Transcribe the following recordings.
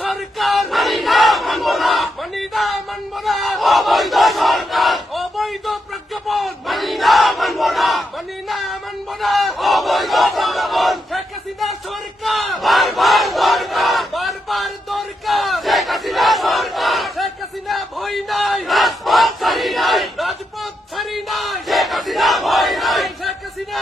সরকার। মানি না মানবো না মানি না মানবো না অবৈধ সরকার। অবৈধ প্রজ্ঞাপন। মানি না মানবো না। মানি না মানবো না অবৈধ প্রজ্ঞাপন শেখ হাসিনা সরকার। বারবার দরকার। বারবার দরকার শেখ হাসিনা সরকার শেখ হাসিনা ভয় নাই। রাজপথ ছাড়ি নাই রাজপথ ছাড়ি নাই শেখ হাসিনা ভয় নাই। শেখ হাসিনা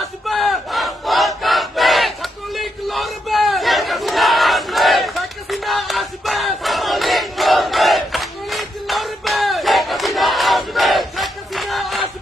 আসবে।